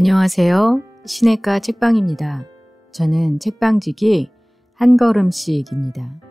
안녕하세요. 시내가 책방입니다. 저는 책방지기 한 걸음씩입니다.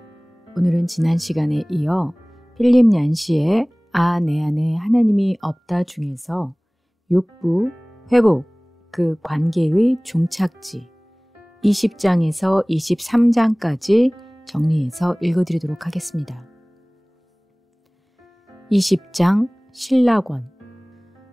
오늘은 지난 시간에 이어 필립 얀시의 아, 내 안에 하나님이 없다 중에서 육부, 회복, 그 관계의 종착지 20장에서 23장까지 정리해서 읽어드리도록 하겠습니다. 20장 신라권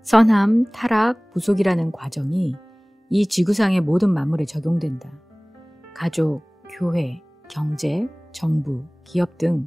선함, 타락, 부속이라는 과정이 이 지구상의 모든 만물에 적용된다. 가족, 교회, 경제, 정부, 기업 등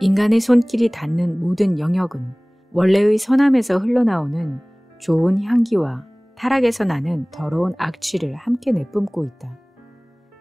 인간의 손길이 닿는 모든 영역은 원래의 선함에서 흘러나오는 좋은 향기와 타락에서 나는 더러운 악취를 함께 내뿜고 있다.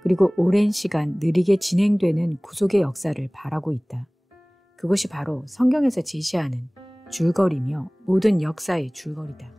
그리고 오랜 시간 느리게 진행되는 구속의 역사를 바라고 있다. 그것이 바로 성경에서 제시하는 줄거리며 모든 역사의 줄거리다.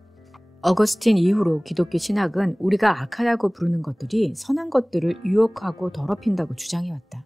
어거스틴 이후로 기독교 신학은 우리가 악하다고 부르는 것들이 선한 것들을 유혹하고 더럽힌다고 주장해왔다.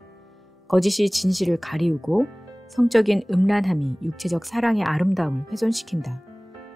거짓이 진실을 가리우고 성적인 음란함이 육체적 사랑의 아름다움을 훼손시킨다.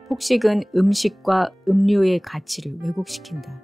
폭식은 음식과 음료의 가치를 왜곡시킨다.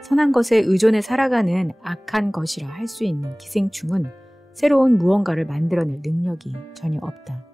선한 것에 의존해 살아가는 악한 것이라 할 수 있는 기생충은 새로운 무언가를 만들어낼 능력이 전혀 없다.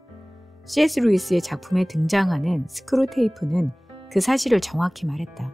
C.S. 루이스의 작품에 등장하는 스크루 테이프는 그 사실을 정확히 말했다.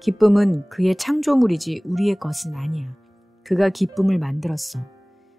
기쁨은 그의 창조물이지 우리의 것은 아니야. 그가 기쁨을 만들었어.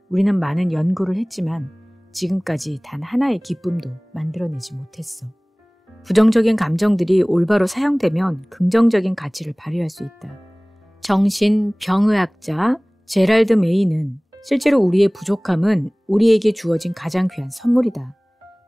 우리는 많은 연구를 했지만 지금까지 단 하나의 기쁨도 만들어내지 못했어. 부정적인 감정들이 올바로 사용되면 긍정적인 가치를 발휘할 수 있다. 정신병의학자 제랄드 메이는 실제로 우리의 부족함은 우리에게 주어진 가장 귀한 선물이다.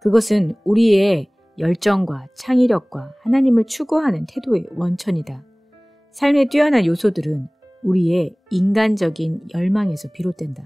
그것은 우리의 열정과 창의력과 하나님을 추구하는 태도의 원천이다. 삶의 뛰어난 요소들은 우리의 인간적인 열망에서 비롯된다.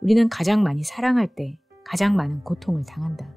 우리는 가장 많이 사랑할 때 가장 많은 고통을 당한다.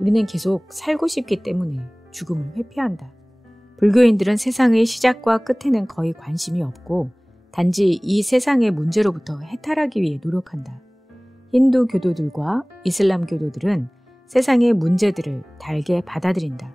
우리는 계속 살고 싶기 때문에 죽음을 회피한다. 불교인들은 세상의 시작과 끝에는 거의 관심이 없고 단지 이 세상의 문제로부터 해탈하기 위해 노력한다. 힌두 교도들과 이슬람 교도들은 세상의 문제들을 달게 받아들인다.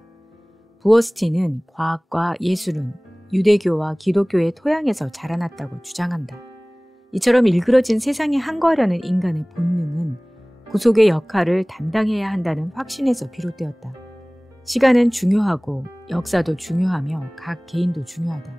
부어스틴은 과학과 예술은 유대교와 기독교의 토양에서 자라났다고 주장한다. 이처럼 일그러진 세상에 항거하려는 인간의 본능은 구속의 역할을 담당해야 한다는 확신에서 비롯되었다. 시간은 중요하고 역사도 중요하며 각 개인도 중요하다.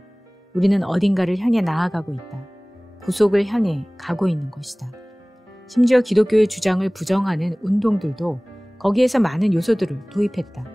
우리는 어딘가를 향해 나아가고 있다. 구속을 향해 가고 있는 것이다. 심지어 기독교의 주장을 부정하는 운동들도 거기에서 많은 요소들을 도입했다.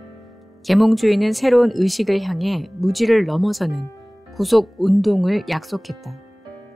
계몽주의는 새로운 의식을 향해 무지를 넘어서는 구속 운동을 약속했다.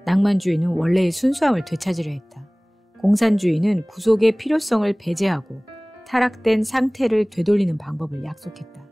낭만주의는 원래의 순수함을 되찾으려 했다. 공산주의는 구속의 필요성을 배제하고 타락된 상태를 되돌리는 방법을 약속했다.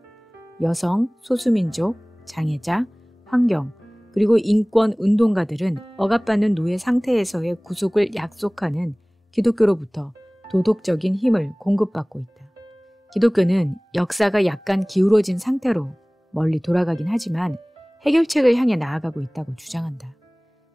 여성, 소수민족, 장애자, 환경, 그리고 인권 운동가들은 억압받는 노예 상태에서의 구속을 약속하는 기독교로부터 도덕적인 힘을 공급받고 있다. 기독교는 역사가 약간 기울어진 상태로 멀리 돌아가긴 하지만 해결책을 향해 나아가고 있다고 주장한다.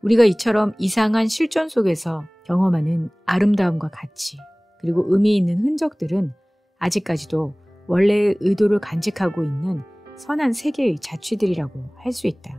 우리가 이처럼 이상한 실존 속에서 경험하는 아름다움과 가치, 그리고 의미 있는 흔적들은 아직까지도 원래의 의도를 간직하고 있는 선한 세계의 자취들이라고 할 수 있다.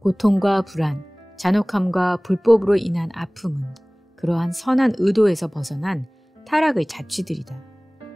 고통과 불안, 잔혹함과 불법으로 인한 아픔은 그러한 선한 의도에서 벗어난 타락의 자취들이다.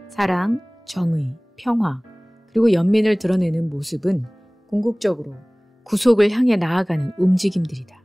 사랑, 정의, 평화, 그리고 연민을 드러내는 모습은 궁극적으로 구속을 향해 나아가는 움직임들이다.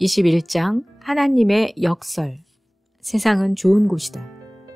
21장 하나님의 역설 세상은 좋은 곳이다.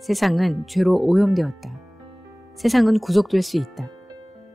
세상은 죄로 오염되었다. 세상은 구속될 수 있다.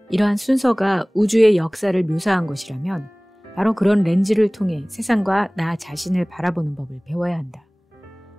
이러한 순서가 우주의 역사를 묘사한 것이라면 바로 그런 렌즈를 통해 세상과 나 자신을 바라보는 법을 배워야 한다.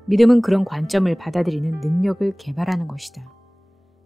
믿음은 그런 관점을 받아들이는 능력을 개발하는 것이다.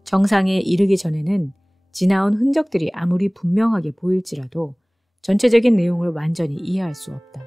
정상에 이르기 전에는 지나온 흔적들이 아무리 분명하게 보일지라도 전체적인 내용을 완전히 이해할 수 없다.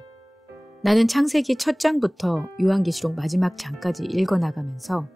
나는 창세기 첫 장부터 요한계시록 마지막 장까지 읽어나가면서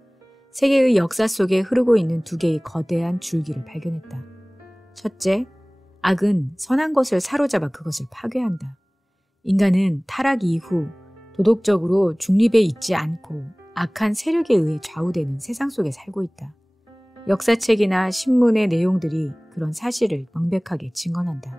세계의 역사 속에 흐르고 있는 두 개의 거대한 줄기를 발견했다. 첫째, 악은 선한 것을 사로잡아 그것을 파괴한다. 인간은 타락 이후 도덕적으로 중립에 있지 않고 악한 세력에 의해 좌우되는 세상 속에 살고 있다. 역사책이나 신문의 내용들이 그런 사실을 명백하게 증언한다.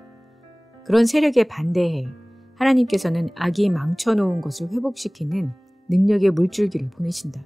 그런 세력에 반대해 하나님께서는 악이 망쳐놓은 것을 회복시키는 능력의 물줄기를 보내신다.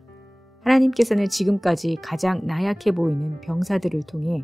하나님께서는 지금까지 가장 나약해 보이는 병사들을 통해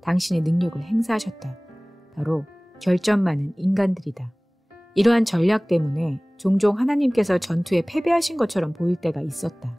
당신의 능력을 행사하셨다. 바로 결점 많은 인간들이다. 이러한 전략 때문에 종종 하나님께서 전투에 패배하신 것처럼 보일 때가 있었다.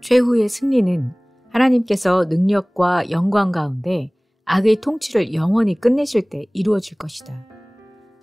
최후의 승리는 하나님께서 능력과 영광 가운데 악의 통치를 영원히 끝내실 때 이루어질 것이다.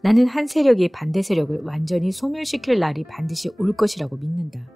나는 한 세력이 반대 세력을 완전히 소멸시킬 날이 반드시 올 것이라고 믿는다.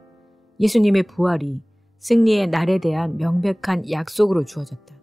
예수님의 부활이 승리의 날에 대한 명백한 약속으로 주어졌다.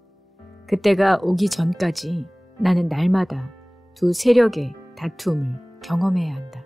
그때가 오기 전까지 나는 날마다 두 세력의 다툼을 경험해야 한다.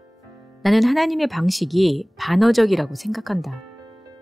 나는 하나님의 방식이 반어적이라고 생각한다.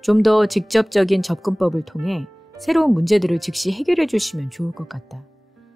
좀 더 직접적인 접근법을 통해 새로운 문제들을 즉시 해결해 주시면 좋을 것 같다.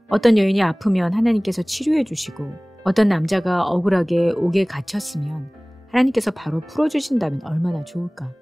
어떤 여인이 아프면 하나님께서 치료해 주시고 어떤 남자가 억울하게 옥에 갇혔으면 하나님께서 바로 풀어주신다면 얼마나 좋을까.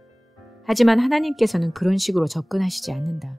하지만 하나님께서는 그런 식으로 접근하시지 않는다.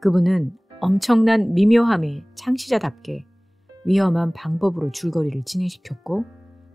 그분은 엄청난 미묘함의 창시자답게 위험한 방법으로 줄거리를 진행시켰고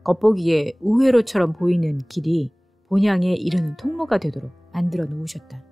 겉보기에 우회로처럼 보이는 길이 본향에 이르는 통로가 되도록 만들어 놓으셨다.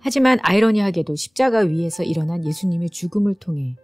하지만 아이러니하게도 십자가 위에서 일어난 예수님의 죽음을 통해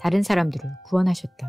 다른 사람들을 구원하셨다.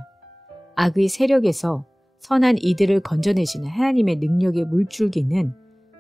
악의 세력에서 선한 이들을 건져내시는 하나님의 능력의 물줄기는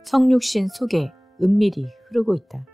성육신 속에 은밀히 흐르고 있다.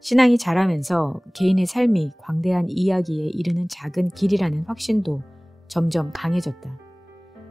신앙이 자라면서 개인의 삶이 광대한 이야기에 이르는 작은 길이라는 확신도 점점 강해졌다.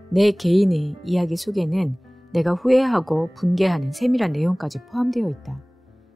내 개인의 이야기 속에는 내가 후회하고 분개하는 세밀한 내용까지 포함되어 있다.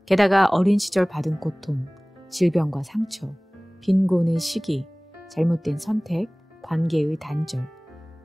게다가 어린 시절 받은 고통, 질병과 상처, 빈곤의 시기, 잘못된 선택, 관계의 단절,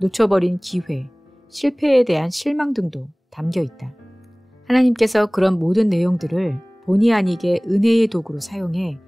놓쳐버린 기회, 실패에 대한 실망 등도 담겨 있다. 하나님께서 그런 모든 내용들을 본의 아니게 은혜의 도구로 사용해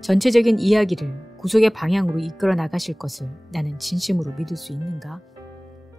전체적인 이야기를 구속의 방향으로 이끌어 나가실 것을 나는 진심으로 믿을 수 있는가?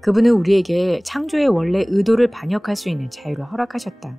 그분은 우리에게 창조의 원래 의도를 반역할 수 있는 자유를 허락하셨다.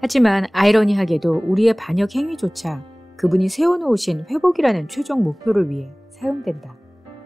하지만 아이러니하게도 우리의 반역 행위조차 그분이 세워놓으신 회복이라는 최종 목표를 위해 사용된다.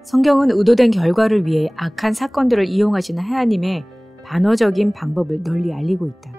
성경은 의도된 결과를 위해 악한 사건들을 이용하시는 하나님의 반어적인 방법을 널리 알리고 있다.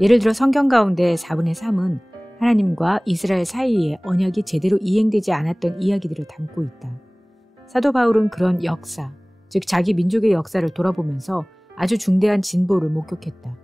예를 들어 성경 가운데 4분의 3은 하나님과 이스라엘 사이에 언약이 제대로 이행되지 않았던 이야기들을 담고 있다. 사도 바울은 그런 역사, 즉 자기 민족의 역사를 돌아보면서 아주 중대한 진보를 목격했다.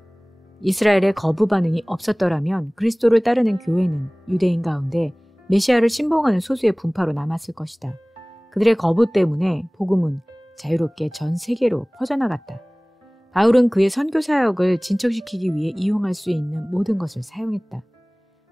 이스라엘의 거부 반응이 없었더라면 그리스도를 따르는 교회는 유대인 가운데 메시아를 신봉하는 소수의 분파로 남았을 것이다. 그들의 거부 때문에 복음은 자유롭게 전 세계로 퍼져나갔다. 바울은 그의 선교 사역을 진척시키기 위해 이용할 수 있는 모든 것을 사용했다.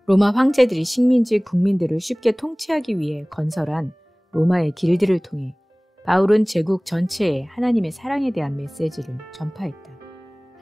로마 황제들이 식민지 국민들을 쉽게 통치하기 위해 건설한 로마의 길들을 통해 바울은 제국 전체에 하나님의 사랑에 대한 메시지를 전파했다.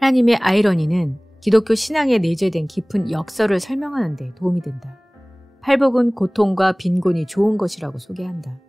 하나님의 아이러니는 기독교 신앙에 내재된 깊은 역설을 설명하는 데 도움이 된다. 팔복은 고통과 빈곤이 좋은 것이라고 소개한다.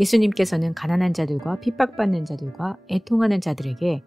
예수님께서는 가난한 자들과 핍박받는 자들과 애통하는 자들에게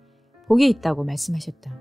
복이 있다고 말씀하셨다.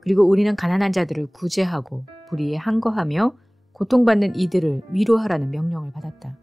그리고 우리는 가난한 자들을 구제하고 불의에 항거하며 고통받는 이들을 위로하라는 명령을 받았다.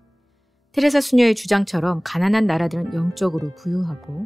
테레사 수녀의 주장처럼 가난한 나라들은 영적으로 부유하고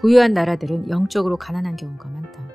부유한 나라들은 영적으로 가난한 경우가 많다.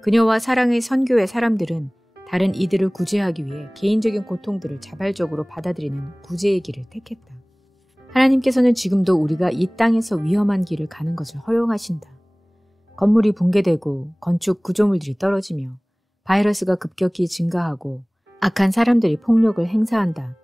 그녀와 사랑의 선교의 사람들은 다른 이들을 구제하기 위해 개인적인 고통들을 자발적으로 받아들이는 구제의 길을 택했다. 하나님께서는 지금도 우리가 이 땅에서 위험한 길을 가는 것을 허용하신다. 건물이 붕괴되고 건축 구조물들이 떨어지며 바이러스가 급격히 증가하고 악한 사람들이 폭력을 행사한다.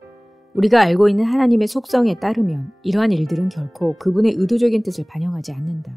우리가 알고 있는 하나님의 속성에 따르면 이러한 일들은 결코 그분의 의도적인 뜻을 반영하지 않는다.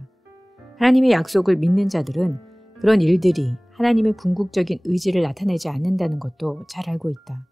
하나님의 약속을 믿는 자들은 그런 일들이 하나님의 궁극적인 의지를 나타내지 않는다는 것도 잘 알고 있다.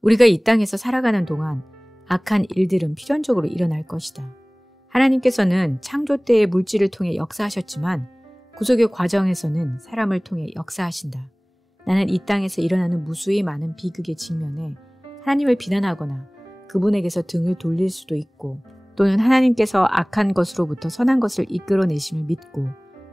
우리가 이 땅에서 살아가는 동안 악한 일들은 필연적으로 일어날 것이다. 하나님께서는 창조 때의 물질을 통해 역사하셨지만 구속의 과정에서는 사람을 통해 역사하신다. 나는 이 땅에서 일어나는 무수히 많은 비극의 직면에 하나님을 비난하거나 그분에게서 등을 돌릴 수도 있고 또는 하나님께서 악한 것으로부터 선한 것을 이끌어내심을 믿고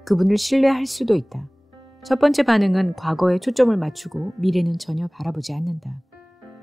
그분을 신뢰할 수도 있다. 첫 번째 반응은 과거에 초점을 맞추고 미래는 전혀 바라보지 않는다.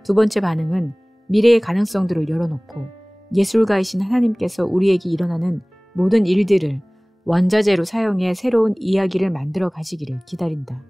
두 번째 반응은 미래의 가능성들을 열어놓고 예술가이신 하나님께서 우리에게 일어나는 모든 일들을 원자재로 사용해 새로운 이야기를 만들어 가시기를 기다린다.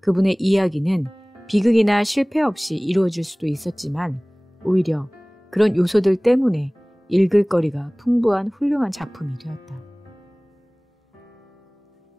그분의 이야기는 비극이나 실패 없이 이루어질 수도 있었지만 오히려 그런 요소들 때문에 읽을 거리가 풍부한 훌륭한 작품이 되었다.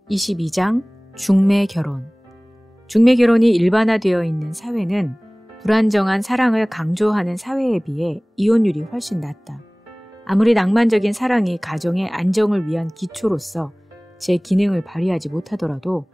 22장 중매 결혼 중매 결혼이 일반화되어 있는 사회는 불안정한 사랑을 강조하는 사회에 비해 이혼율이 훨씬 낮다. 아무리 낭만적인 사랑이 가정의 안정을 위한 기초로서 제 기능을 발휘하지 못하더라도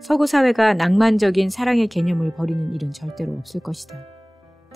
서구 사회가 낭만적인 사랑의 개념을 버리는 일은 절대로 없을 것이다.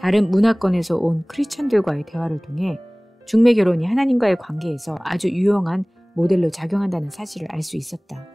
다른 문화권에서 온 크리스천들과의 대화를 통해 중매 결혼이 하나님과의 관계에서 아주 유용한 모델로 작용한다는 사실을 알 수 있었다.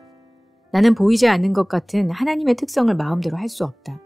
나는 보이지 않는 것 같은 하나님의 특성을 마음대로 할 수 없다.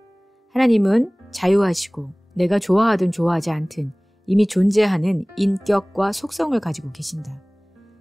하나님은 자유하시고 내가 좋아하든 좋아하지 않든 이미 존재하는 인격과 속성을 가지고 계신다.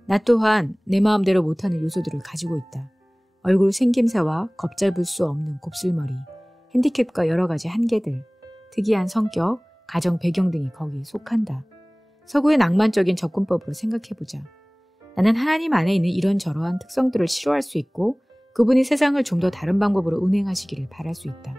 나 또한 내 마음대로 못하는 요소들을 가지고 있다. 얼굴 생김새와 겁잡을 수 없는 곱슬머리, 핸디캡과 여러 가지 한계들, 특이한 성격, 가정 배경 등이 거기에 속한다. 서구의 낭만적인 접근법으로 생각해보자. 나는 하나님 안에 있는 이런저러한 특성들을 싫어할 수 있고 그분이 세상을 좀 더 다른 방법으로 운행하시기를 바랄 수 있다.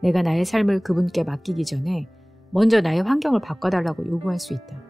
내가 나의 삶을 그분께 맡기기 전에 먼저 나의 환경을 바꿔달라고 요구할 수 있다.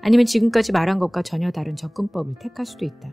아니면 지금까지 말한 것과 전혀 다른 접근법을 택할 수도 있다.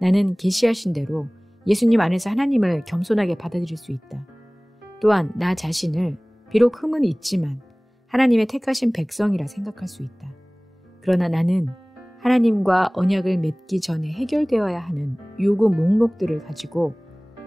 나는 계시하신 대로 예수님 안에서 하나님을 겸손하게 받아들일 수 있다. 또한 나 자신을 비록 흠은 있지만 하나님의 택하신 백성이라 생각할 수 있다. 그러나 나는 하나님과 언약을 맺기 전에 해결되어야 하는 요구 목록들을 가지고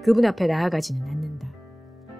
그분 앞에 나아가지는 않는다.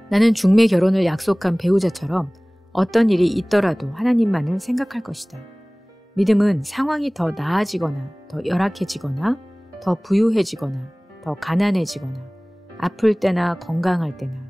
나는 중매 결혼을 약속한 배우자처럼 어떤 일이 있더라도 하나님만을 생각할 것이다. 믿음은 상황이 더 나아지거나 더 열악해지거나 더 부유해지거나 더 가난해지거나 아플 때나 건강할 때나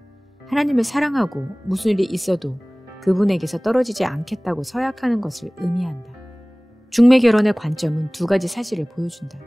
하나님을 사랑하고 무슨 일이 있어도 그분에게서 떨어지지 않겠다고 서약하는 것을 의미한다. 중매 결혼의 관점은 두 가지 사실을 보여준다.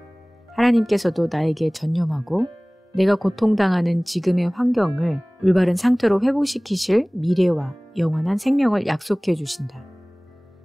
하나님께서도 나에게 전념하고 내가 고통당하는 지금의 환경을 올바른 상태로 회복시키실 미래와 영원한 생명을 약속해 주신다.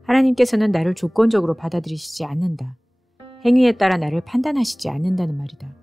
하나님께서는 나를 조건적으로 받아들이시지 않는다. 행위에 따라 나를 판단하시지 않는다는 말이다.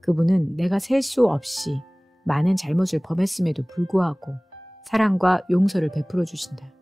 그분은 내가 셀 수 없이 많은 잘못을 범했음에도 불구하고 사랑과 용서를 베풀어 주신다.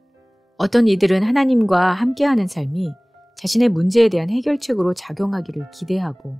어떤 이들은 하나님과 함께하는 삶이 자신의 문제에 대한 해결책으로 작용하기를 기대하고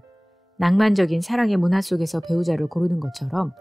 낭만적인 사랑의 문화 속에서 배우자를 고르는 것처럼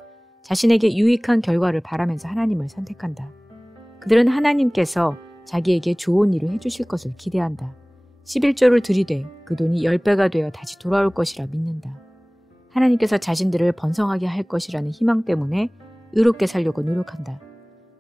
자신에게 유익한 결과를 바라면서 하나님을 선택한다. 그들은 하나님께서 자기에게 좋은 일을 해주실 것을 기대한다. 11조를 들이되 그 돈이 10배가 되어 다시 돌아올 것이라 믿는다. 하나님께서 자신들을 번성하게 할 것이라는 희망 때문에 의롭게 살려고 노력한다.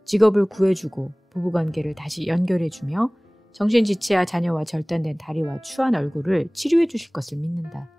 직업을 구해주고 부부관계를 다시 연결해주며 정신지체와 자녀와 절단된 다리와 추한 얼굴을 치료해 주실 것을 믿는다.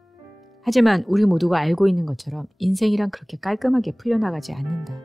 하지만 우리 모두가 알고 있는 것처럼 인생이란 그렇게 깔끔하게 풀려나가지 않는다.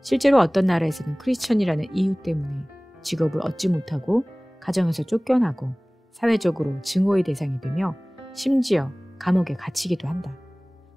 실제로 어떤 나라에서는 크리스천이라는 이유 때문에 직업을 얻지 못하고 가정에서 쫓겨나고 사회적으로 증오의 대상이 되며 심지어 감옥에 갇히기도 한다.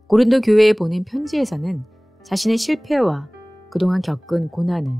고린도 교회에 보낸 편지에서는 자신의 실패와 그동안 겪은 고난을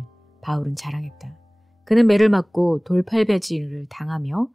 바울은 자랑했다. 그는 매를 맞고 돌팔배지를 당하며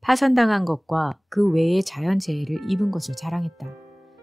파선당한 것과 그 외의 자연재해를 입은 것을 자랑했다.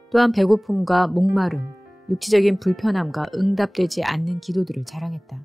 또한 배고픔과 목마름, 육체적인 불편함과 응답되지 않는 기도들을 자랑했다.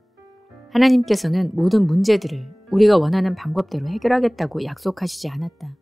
하나님께서는 모든 문제들을 우리가 원하는 방법대로 해결하겠다고 약속하시지 않았다.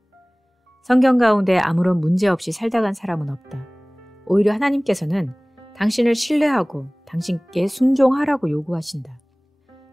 성경 가운데 아무런 문제 없이 살다 간 사람은 없다. 오히려 하나님께서는 당신을 신뢰하고 당신께 순종하라고 요구하신다.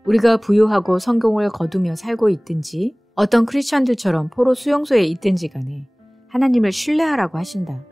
우리가 부유하고 성공을 거두며 살고 있든지 어떤 크리스천들처럼 포로 수용소에 있든지 간에 하나님을 신뢰하라고 하신다.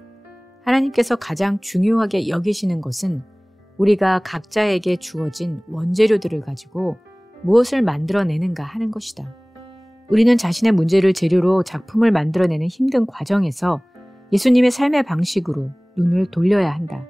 하나님께서 가장 중요하게 여기시는 것은 우리가 각자에게 주어진 원재료들을 가지고 무엇을 만들어내는가 하는 것이다. 우리는 자신의 문제를 재료로 작품을 만들어내는 힘든 과정에서 예수님의 삶의 방식으로 눈을 돌려야 한다.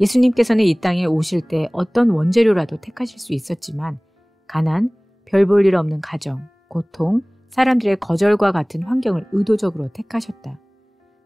예수님께서는 이 땅에 오실 때 어떤 원재료라도 택하실 수 있었지만 가난, 별 볼 일 없는 가정, 고통, 사람들의 거절과 같은 환경을 의도적으로 택하셨다.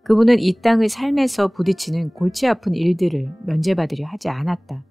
그분은 이 땅의 삶에서 부딪히는 골치 아픈 일들을 면제받으려 하지 않았다.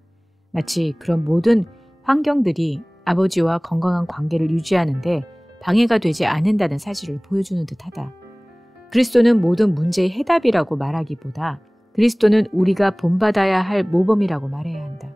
마치 그런 모든 환경들이 아버지와 건강한 관계를 유지하는데 방해가 되지 않는다는 사실을 보여주는 듯하다. 그리스도는 모든 문제의 해답이라고 말하기보다 그리스도는 우리가 본받아야 할 모범이라고 말해야 한다.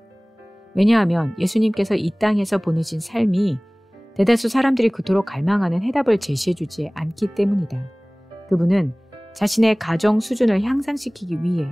왜냐하면 예수님께서 이 땅에서 보내신 삶이 대다수 사람들이 그토록 갈망하는 해답을 제시해주지 않기 때문이다. 그분은 자신의 가정 수준을 향상시키기 위해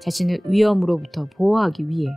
자신을 위험으로부터 보호하기 위해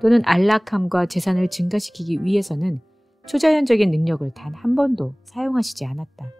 또는 안락함과 재산을 증가시키기 위해서는 초자연적인 능력을 단 한 번도 사용하시지 않았다.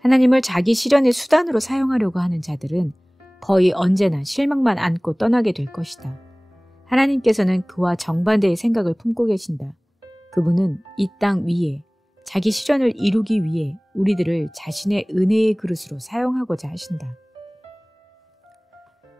하나님을 자기 실현의 수단으로 사용하려고 하는 자들은 거의 언제나 실망만 안고 떠나게 될 것이다. 하나님께서는 그와 정반대의 생각을 품고 계신다. 그분은 이 땅 위에 자기 실현을 이루기 위해 우리들을 자신의 은혜의 그릇으로 사용하고자 하신다.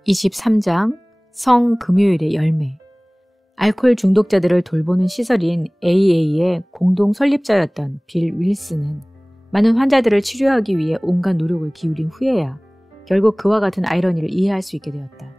23장 성 금요일의 열매 알코올 중독자들을 돌보는 시설인 AA의 공동 설립자였던 빌 윌스는 많은 환자들을 치료하기 위해 온갖 노력을 기울인 후에야 결국 그와 같은 아이러니를 이해할 수 있게 되었다.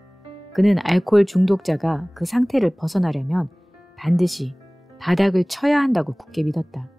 그는 알코올 중독자가 그 상태를 벗어나려면 반드시 바닥을 쳐야 한다고 굳게 믿었다.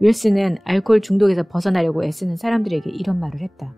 윌스는 알코올 중독에서 벗어나려고 애쓰는 사람들에게 이런 말을 했다.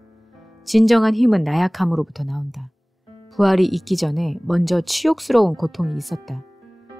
진정한 힘은 나약함으로부터 나온다. 부활이 있기 전에 먼저 치욕스러운 고통이 있었다.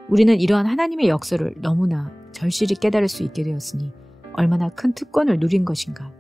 우리는 이러한 하나님의 역사를 너무나 절실히 깨달을 수 있게 되었으니 얼마나 큰 특권을 누린 것인가.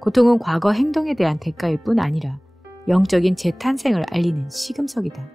고통은 과거 행동에 대한 대가일 뿐 아니라 영적인 재탄생을 알리는 시금석이다.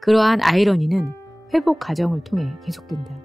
그러한 아이러니는 회복 과정을 통해 계속된다.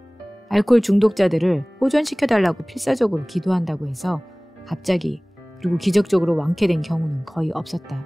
알코올 중독자들을 호전시켜달라고 필사적으로 기도한다고 해서 갑자기 그리고 기적적으로 완쾌된 경우는 거의 없었다.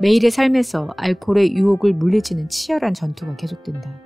매일의 삶에서 알코올의 유혹을 물리치는 치열한 전투가 계속된다.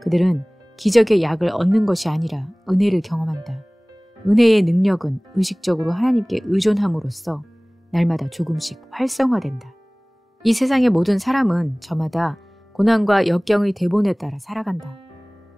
그들은 기적의 약을 얻는 것이 아니라 은혜를 경험한다. 은혜의 능력은 의식적으로 하나님께 의존함으로써 날마다 조금씩 활성화된다. 이 세상의 모든 사람은 저마다 고난과 역경의 대본에 따라 살아간다.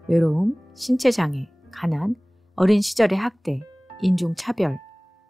외로움, 신체 장애, 가난, 어린 시절의 학대, 인종차별,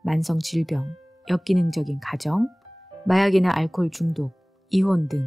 만성 질병, 역기능적인 가정, 마약이나 알코올 중독, 이혼 등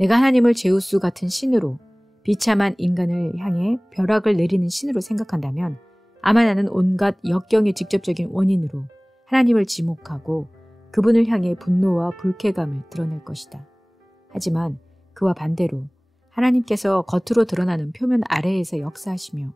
내가 하나님을 제우스 같은 신으로 비참한 인간을 향해 벼락을 내리는 신으로 생각한다면 아마 나는 온갖 역경의 직접적인 원인으로 하나님을 지목하고 그분을 향해 분노와 불쾌감을 드러낼 것이다. 하지만 그와 반대로 하나님께서 겉으로 드러나는 표면 아래에서 역사하시며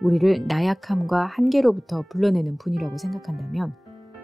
우리를 나약함과 한계로부터 불러내는 분이라고 생각한다면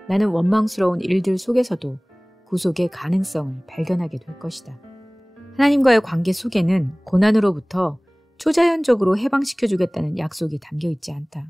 나는 원망스러운 일들 속에서도 구속의 가능성을 발견하게 될 것이다. 하나님과의 관계 속에는 고난으로부터 초자연적으로 해방시켜주겠다는 약속이 담겨 있지 않다.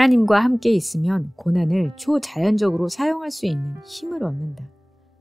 하나님과 함께 있으면 고난을 초자연적으로 사용할 수 있는 힘을 얻는다.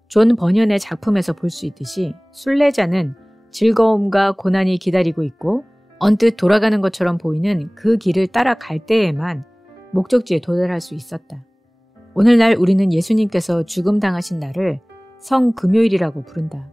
존 번연의 작품에서 볼 수 있듯이 순례자는 즐거움과 고난이 기다리고 있고 언뜻 돌아가는 것처럼 보이는 그 길을 따라갈 때에만 목적지에 도달할 수 있었다. 오늘날 우리는 예수님께서 죽음 당하신 날을 성금요일이라고 부른다.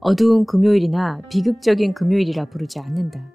어두운 금요일이나 비극적인 금요일이라 부르지 않는다.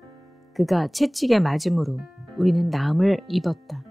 그가 채찍에 맞음으로 우리는 나음을 입었다.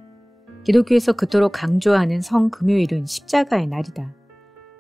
기독교에서 그토록 강조하는 성금요일은 십자가의 날이다.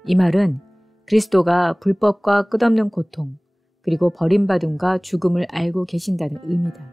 이 말은 그리스도가 불법과 끝없는 고통, 그리고 버림받음과 죽음을 알고 계신다는 의미다.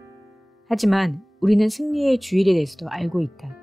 하지만 우리는 승리의 주일에 대해서도 알고 있다.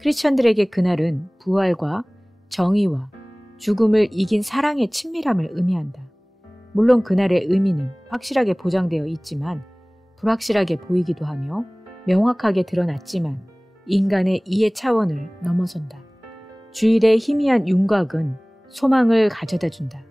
크리스천들에게 그날은 부활과 정의와 죽음을 이긴 사랑의 친밀함을 의미한다. 물론 그날의 의미는 확실하게 보장되어 있지만 불확실하게 보이기도 하며 명확하게 드러났지만 인간의 이해 차원을 넘어선다. 주일의 희미한 윤곽은 소망을 가져다 준다.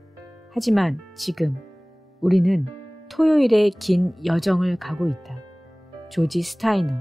하지만 지금 우리는 토요일의 긴 여정을 가고 있다. 조지 스타이너.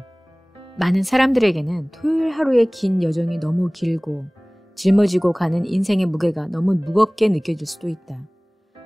많은 사람들에게는 토요일 하루의 긴 여정이 너무 길고 짊어지고 가는 인생의 무게가 너무 무겁게 느껴질 수도 있다.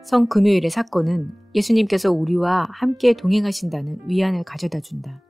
성 금요일의 사건은 예수님께서 우리와 함께 동행하신다는 위안을 가져다 준다.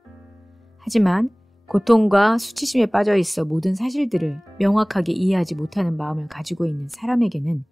하지만 고통과 수치심에 빠져 있어 모든 사실들을 명확하게 이해하지 못하는 마음을 가지고 있는 사람에게는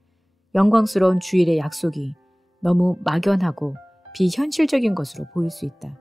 영광스러운 주일의 약속이 너무 막연하고 비현실적인 것으로 보일 수 있다.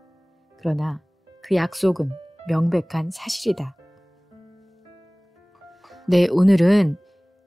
그러나 그 약속은 명백한 사실이다. 네, 오늘은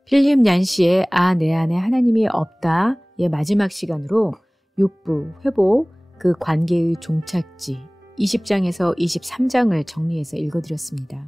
필립 얀시의 아, 내 안에 하나님이 없다 의 마지막 시간으로 6부 회복 그 관계의 종착지 20장에서 23장을 정리해서 읽어드렸습니다.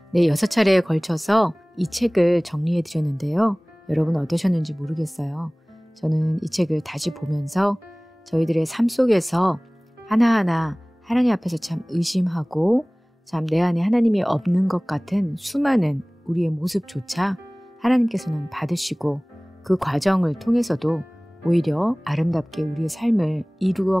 네, 6차례에 걸쳐서 이 책을 정리해 드렸는데요. 여러분 어떠셨는지 모르겠어요. 저는 이 책을 다시 보면서 저희들의 삶 속에서 하나하나 하나님 앞에서 참 의심하고 참 내 안에 하나님이 없는 것 같은 수많은 우리의 모습조차 하나님께서는 받으시고 그 과정을 통해서도 오히려 아름답게 우리의 삶을 이루어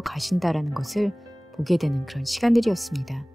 가신다라는 것을 보게 되는 그런 시간들이었습니다.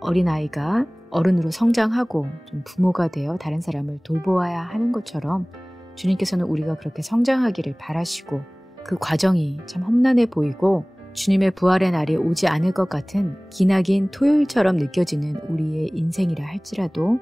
어린아이가 어른으로 성장하고 좀 부모가 되어 다른 사람을 돌보아야 하는 것처럼 주님께서는 우리가 그렇게 성장하기를 바라시고 그 과정이 참 험난해 보이고 주님의 부활의 날이 오지 않을 것 같은 기나긴 토요일처럼 느껴지는 우리의 인생이라 할지라도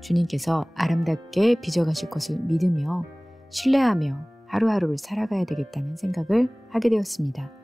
주님께서 아름답게 빚어가실 것을 믿으며 신뢰하며 하루하루를 살아가야 되겠다는 생각을 하게 되었습니다.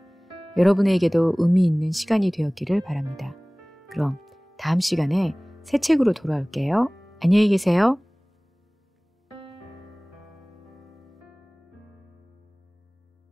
여러분에게도 의미 있는 시간이 되었기를 바랍니다. 그럼 다음 시간에 새 책으로 돌아올게요. 안녕히 계세요.